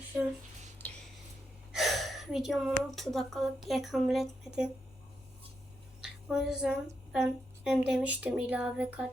arkadaşlar. Videom 16 dakikalık diye kabul etmedi. O yüzden ben hem demiştim ilave kart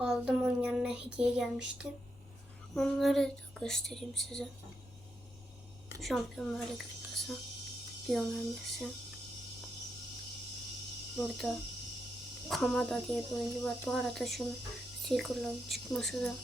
aldım onun yanına hediye gelmişti. Onları da göstereyim size. Şampiyonlar Ligi kupası. Lionel Messi. Burada Kamada diye bir oyuncu var. Bu arada şunu stickerların çıkması da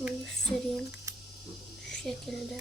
Bakın göstereyim. Şu şekilde.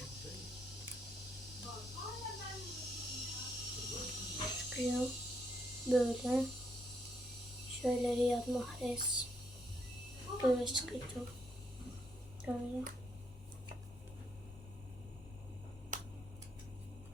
Çıkıyor. Böyle. Şöyle Riyad Mahrez. Böyle çıkıyor. Böyle.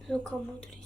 Luka Modric.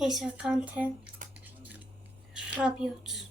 Neyse Kante. Rabiot.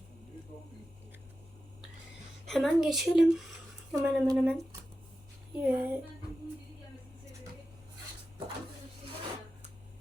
Hemen geçelim. Hemen hemen hemen. Ee,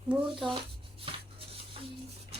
burada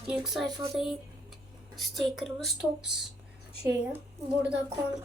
ilk sayfada ilk stickerımız tops şeyi. Burada kon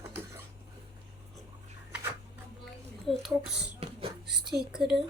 tops stickerı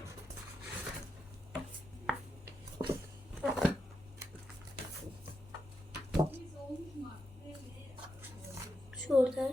Şurada.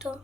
Şurada.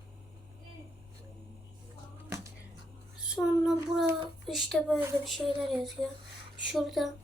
Sonra bura işte böyle bir şeyler yazıyor. Şurada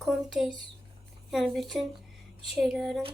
Contes yani bütün şeylerin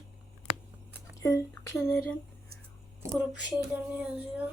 ülkelerin grup şeylerini yazıyor.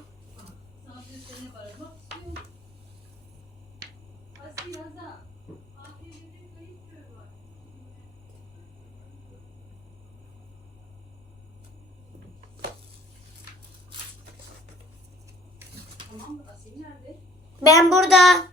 Ben burada.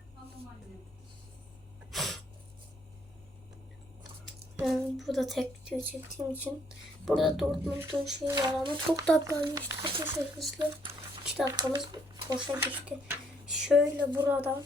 Yani burada tek video çektiğim için burada Dortmund'un şeyi var ama çok dakika geçti. Arkadaşlar hızlı. 2 dakikamız boşa gitti. Şöyle burada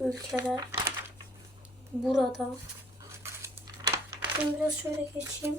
ülkeler burada. Şimdi biraz şöyle geçeyim.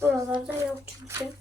Buralarda yok çünkü.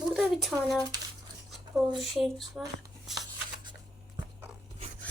Burada bir tane futbolcu şeyimiz var.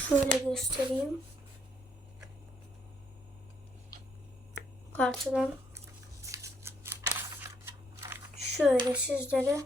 Şöyle göstereyim. Kartıdan şöyle sizlere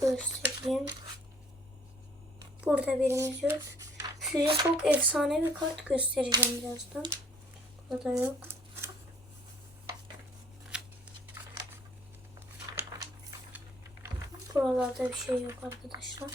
göstereyim. Burada birimiz yok. Size çok efsane bir kart göstereceğim birazdan. Burada yok. Buralarda bir şey yok arkadaşlar.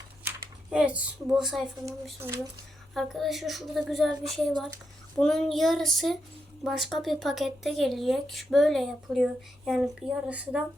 Evet bu sayfanın bir sonu. Arkadaşlar şurada güzel bir şey var. Bunun yarısı başka bir pakette gelecek. Böyle yapılıyor. Yani yarısı da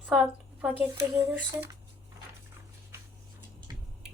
farklı bir pakette gelirse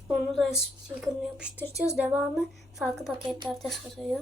onu da sticker'ını yapıştıracağız. Devamı farklı paketlerde satılıyor.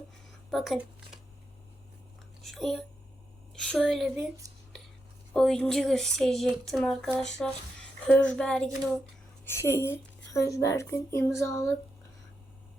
Bakın. Şöyle bir oyuncu gösterecektim arkadaşlar. Hörsberg'in o şeyi Hörsberg'in imzalı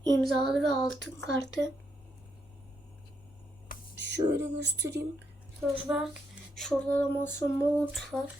imzalı ve altın kartı şöyle göstereyim. Hörsberg şurada da Mason Mount var.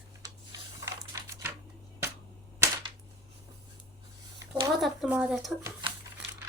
Tokat attım adeta.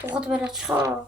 Tokat böyle çağ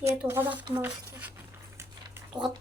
diye tokat attım adeta. Tokat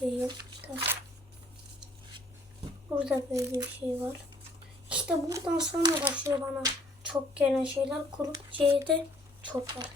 şeyi da. Burada böyle bir şey var. İşte buradan sonra başlıyor bana çok gelen şeyler. Grup C'de çok var.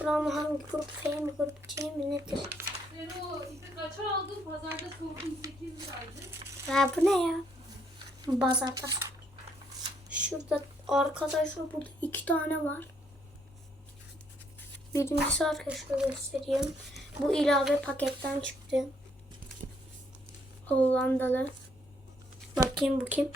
Buranın hangi grup F mi grup C mi nedir? Ben o ipi kaça aldım? Pazarda sordum 8 liraydı. Ha bu ne ya? Bazarda. Şurada arkadaşlar burada iki tane var. Birincisi arkadaşlar göstereyim. Bu ilave paketten çıktı. Hollandalı. Bakayım bu kim?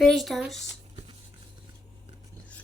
Rage Dance.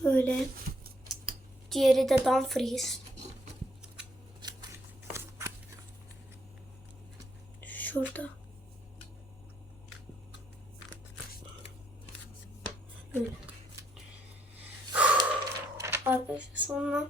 Şöyle. Diğeri de Dumfries. Şurada. Böyle. Arkadaşlar sonra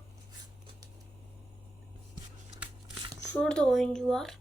şurada oyuncu var.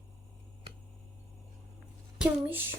Kimmiş?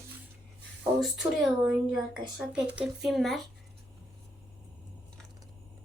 Avusturyalı oyuncu arkadaşlar. Patrick Wimmer.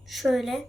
Şöyle.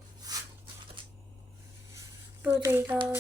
Burada ilave.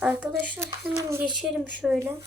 Arkadaşlar hemen geçelim şöyle.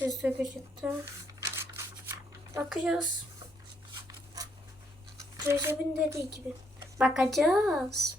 Siz gözüktü. Bakacağız. Recep'in dediği gibi. Bakacağız.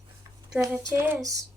Göreceğiz.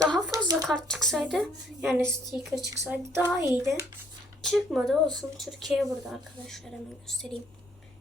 Daha fazla kart çıksaydı yani sticker çıksaydı daha iyiydi. Çıkmadı olsun. Türkiye burada arkadaşlar hemen göstereyim.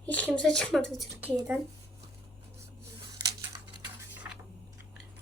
Hiç kimse çıkmadı Türkiye'den.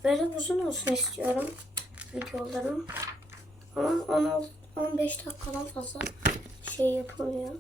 Böyle uzun olsun istiyorum videolarım. Ama 10 15 dakikadan fazla şey yapılmıyor.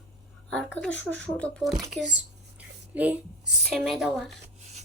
Arkadaşlar şurada Portekizli Semedo var.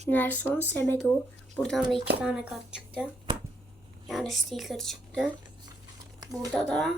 Nelson Semedo. Buradan da iki tane kart çıktı. Yani sticker çıktı. Burada da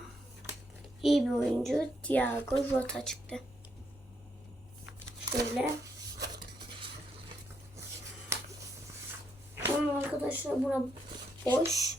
iyi bir oyuncu Thiago Jota çıktı. Şöyle. Sonra arkadaşlar bura boş.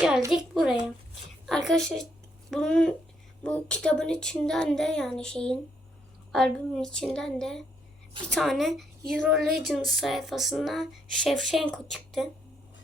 Geldik buraya. Arkadaşlar bunun bu kitabın içinden de yani şeyin albümün içinden de bir tane Euro Legends sayfasında Shevchenko çıktı.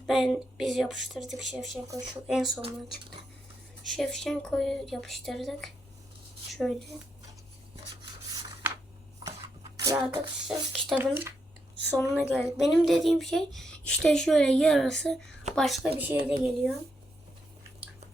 Ben biz yapıştırdık Shevchenko şu en sonuna çıktı. Shevchenko'yu yapıştırdık. Şöyle. Ve arkadaşlar kitabın sonuna geldik. Benim dediğim şey işte şöyle yarısı başka bir şeyle geliyor.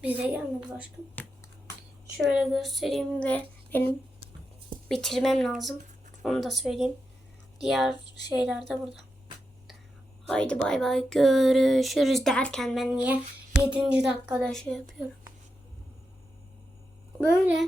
Bize gelmedi başka. Şöyle göstereyim ve benim bitirmem lazım. Onu da söyleyeyim. Diğer şeyler de burada. Haydi bay bay görüşürüz derken ben niye 7. dakikada şey yapıyorum. Böyle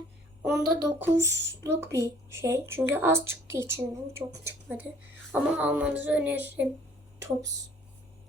onda 9'luk bir şey. Çünkü az çıktığı içinden çok çıkmadı. Ama almanızı öneririm. Tops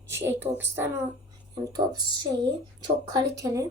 şey Tops'tan al. Yani Tops şeyi çok kaliteli.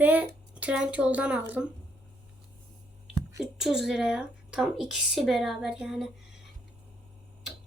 Ve Trendyol'dan aldım. 300 liraya. Tam ikisi beraber yani.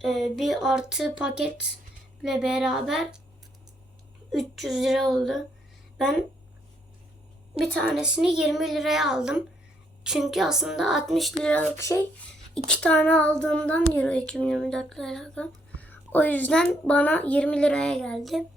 Ee, bir artı paketle beraber 300 lira oldu. Ben bir tanesini 20 liraya aldım. Çünkü aslında 60 liralık şey iki tane aldığımdan Euro 2024 ile alakalı. O yüzden bana 20 liraya geldi.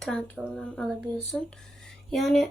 Trendyol'dan alabiliyorsun. Yani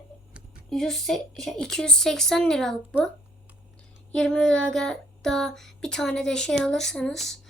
100, se- şey, 280 liralık bu. 20 liraya daha bir tane de şey alırsanız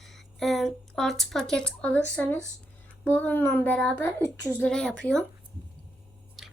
e, artı paket alırsanız bununla beraber 300 lira yapıyor.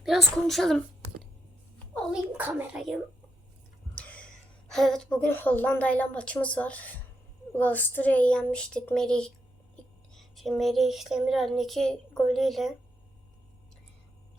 Biraz konuşalım. Alayım kamerayı. Evet bugün Hollanda ile maçımız var. Avusturya'yı yenmiştik. Merih şey, Merih Demirel'in iki golüyle.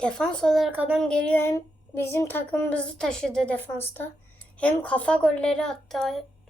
Defans olarak adam geliyor hem bizim takımımızı taşıdı defansta. Hem kafa golleri attı.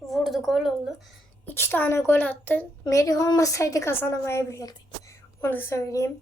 Vurdu gol oldu. İki tane gol attı. Merih olmasaydı kazanamayabilirdik. Onu söyleyeyim.